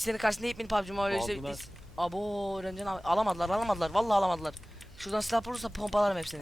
Senin karşısında ip mini PUBG Mobile Aldılar. biz. Abo Remcan abi alamadılar alamadılar vallahi alamadılar. Şuradan silah bulursa pompalarım hepsini.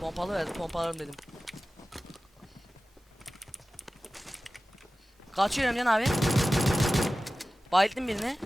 Pompalı verdi pompalarım dedim. Kaçıyor Remcan abi. Bayılttım birini.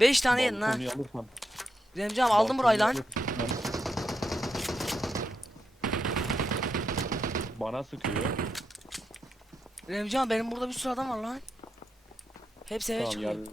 Beş tane yedin ha. Remcan abi aldım burayı lan. Bana sıkıyor. Remcan benim burada bir sürü adam var lan. Hepsi eve Tamam çıkıyor. yardım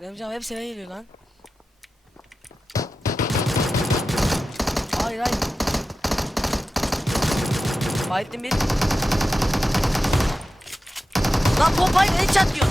Remcan abi hepsi eve geliyor lan. Hayır hayır. Bayettin bir. Lan pompayı headshot diyor.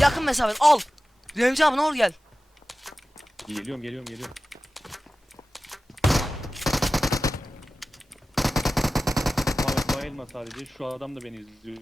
Yakın mesafe al. Remcan abi ne olur gel. Geliyorum geliyorum geliyorum. Ahmet bayılma sadece. Şu adam da beni izliyor.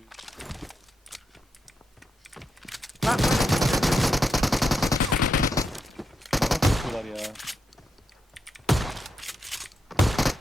Lan Bana sıkıyorlar ya.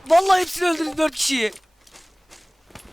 vallahi hepsini öldürdüm dört kişiyi.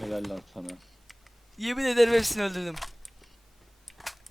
Helal lan sana. Yemin ederim hepsini öldürdüm.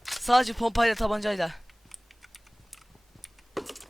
Sadece pompayla tabancayla.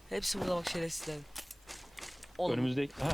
Hepsi burada bak şerefsizlerin. Oğlum Önümüzdeki... Ha,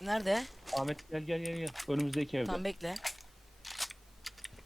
nerede? Ahmet gel gel gel gel. Önümüzdeki evde. Tamam bekle.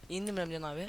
İndim Remcan abi.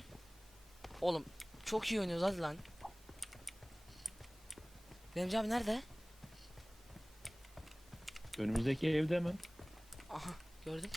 Oğlum çok iyi oynuyoruz hadi lan. Remcan abi nerede? Önümüzdeki evde hemen. Aha gördüm.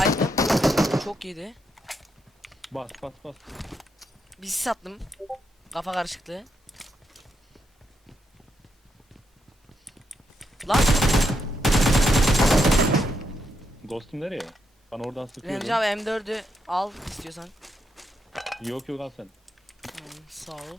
Baydım. Çok iyiydi. Bas bas bas. Bir sis attım. Kafa karışıklığı. Lan Ghost'um nereye? Bana oradan sıkıyordu. Remcan abi M4'ü al istiyorsan. Yok yok al sen. Tamam, sağ ol.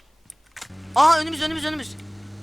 Aa önümüz önümüz önümüz.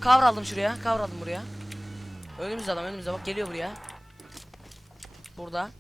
Cover aldım şuraya. Cover aldım buraya. Önümüzde adam önümüzde bak geliyor buraya. Burada.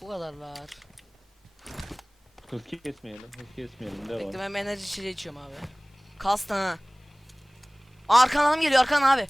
Bu kadarlar. Hız kesmeyelim. Hız kesmeyelim. Devam. Bekle ben enerji içeceği içiyorum abi. Kastın ha. Arkan adam geliyor arkan abi.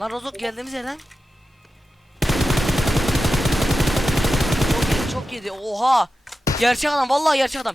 Lan Rozok geldiğimiz yerden. Çok yedi çok yedi oha. Gerçek adam vallahi gerçek adam.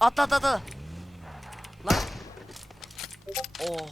Atla atla atla. Lan. Oh.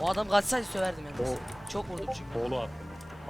O adam kaçsaydı söverdim yani. O- Çok vurdum çünkü. Oğlu attım.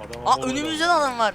Adama Aa oğlu önümüzde de da- adam var.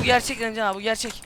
Bu gerçek Remcan abi bu gerçek.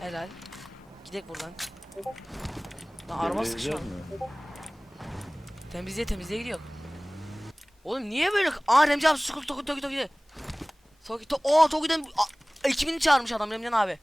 Helal. Gidek buradan. Lan. Temizleyeceğiz mi? Temizliğe temizliğe gidiyor. Oğlum niye böyle? Aa Remcan abi Sukul Toki Toki Toki. To Aa Toki'den ekibini çağırmış adam Remcan abi.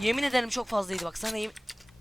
Yemin ederim çok fazlaydı bak sana yemin...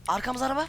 Arkamız araba.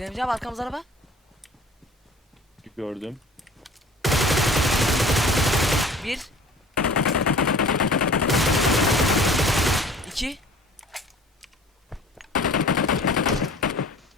Remcan abi arkamız araba. Gördüm. Bir. İki.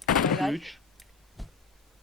Helal. 3.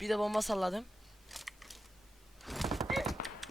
Bir de bomba salladım.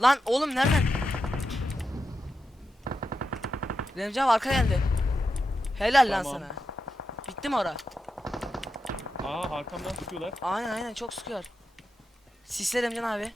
Lan oğlum nereden? Remcan arka geldi. Helal lan Tamam. sana. Bitti mi ora? Aa arkamdan sıkıyorlar. Aynen aynen çok sıkıyor. Sisle Remcan abi.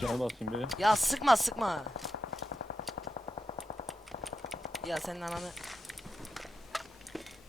Canı basayım biri. Ya sıkma sıkma. Ya senin ananı.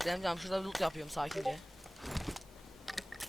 Remcan şurada bir loot yapıyorum sakince.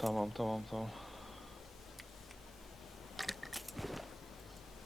Tamam tamam tamam.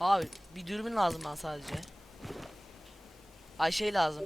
Abi bir dürbün lazım bana sadece. Ay şey lazım.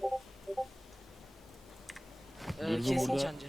Ee, Dürbün kesin burada. çancı.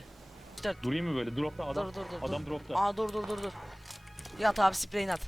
Durayım mı böyle? Dropta adam. dur dur dur. adam dur. dropta. Aa dur dur dur dur. Yat abi spreyini at.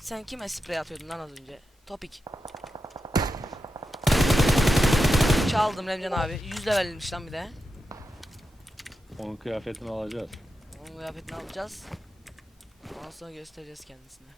Sen kime sprey atıyordun lan az önce? Topik. Çaldım Remcan abi. 100 levelmiş lan bir de. Onun kıyafetini alacağız. Onun kıyafetini alacağız. Ondan sonra göstereceğiz kendisine.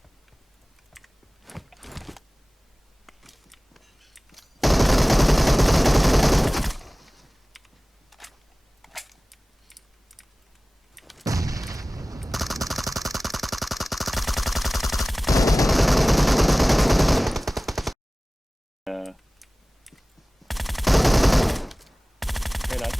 Helal.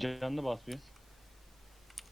Canlı bas bir.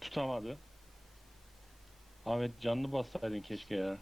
Tutamadı. Ahmet canlı bassaydın keşke ya.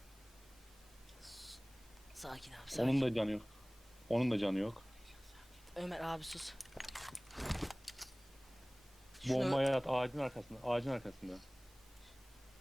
Sakin abi sakin. Onun da canı yok. Onun da canı yok. Ömer abi sus. Şunu- Bombaya at ağacın arkasında. Ağacın arkasında.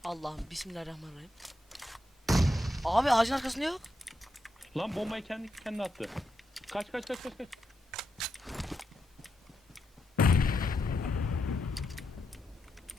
Allah'ım bismillahirrahmanirrahim. Abi ağacın arkasında yok. Lan bombayı kendi kendine attı. Kaç kaç kaç kaç kaç.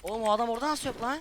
Oğlum o adam orada nasıl yok lan?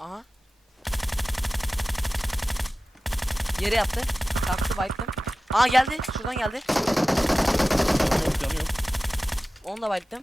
Aha. Yere yattı. Kalktı bayıttım. Aa geldi. Şuradan geldi. Yok canı yok. Onu da bayıttım.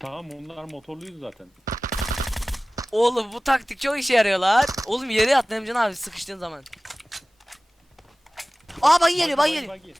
Tamam onlar motorluydu zaten. Oğlum bu taktik çok işe yarıyor lan. Oğlum yere yattı Emcan abi sıkıştığın zaman. Aa bayı geliyor bayı geliyor.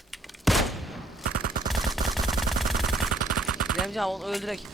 Emcan onu öldürek.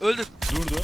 Öldür. Durdu.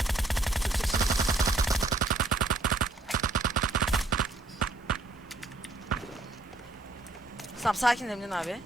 Tamam sakin Emcan abi.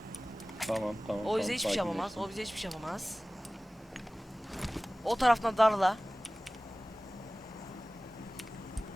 Tamam tamam. O bize tamam, hiçbir şey yapamaz. O bize hiçbir şey yapamaz. O taraftan darla.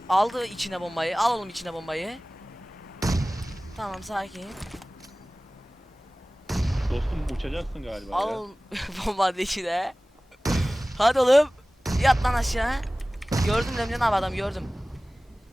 Aldı içine bombayı. Al oğlum içine bombayı. Tamam sakin. Dostum uçacaksın galiba Al ya. bombanın içine. Hadi oğlum. Yat lan aşağı. Gördüm Remcan abi adam gördüm.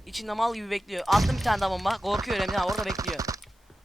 İçinde mal gibi bekliyor. Attım bir tane daha bomba. Korkuyor Remcan abi orada bekliyor.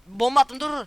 Bomba attım dur dur.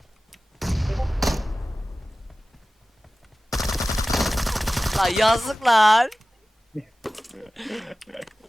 Lan yazık lan.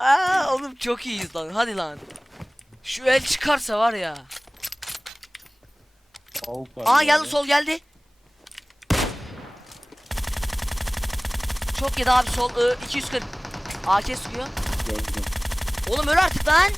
Aa oğlum çok iyiyiz lan. Hadi lan. Şu el çıkarsa var ya. Avuk var Aa geldi sol geldi. Çok yedi abi sol ı, 240. AK sıkıyor. Gördüm. Oğlum öl artık lan.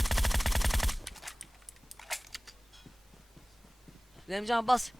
Remcan bas.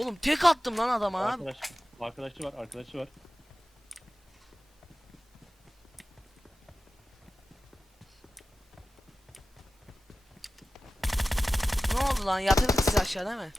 Oğlum tek attım lan adama abi. Arkadaş, arkadaşı var arkadaşı var. Ne oldu lan? Yatırdık sizi aşağı değil mi?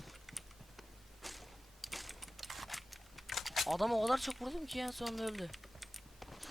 Adam o kadar çok vurdum ki en sonunda öldü.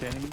Senin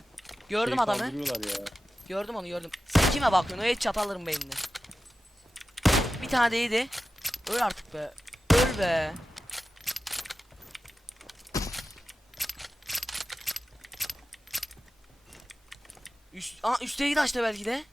Gördüm şeyi adamı. kaldırıyorlar ya. Gördüm onu gördüm. Sen kime bakıyorsun? O hiç çat alırım beynini. Bir tane değdi. Öl artık be. Öl be. Üst, aa üstte git açtı belki de.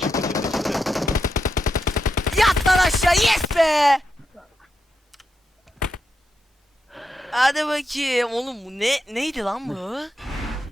Çıktı çıktı çıktı. Yat lan aşağı yes be. Hadi bakayım oğlum bu ne neydi lan bu?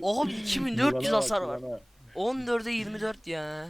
Oha 2400 Yılana bak, hasar var. yılana. 14'e 24 ya.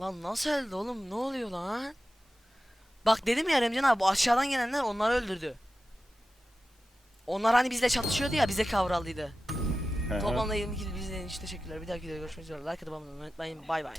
Lan nasıl öldü oğlum? Ne oluyor lan? Bak dedim ya Remcan abi bu aşağıdan gelenler onları öldürdü. Onlar hani bizle çatışıyordu ya bize kavraldıydı. Toplamda 22 bizden için teşekkürler. Bir dahaki videoda görüşmek üzere. Like atıp abone olmayı unutmayın. Bay bay.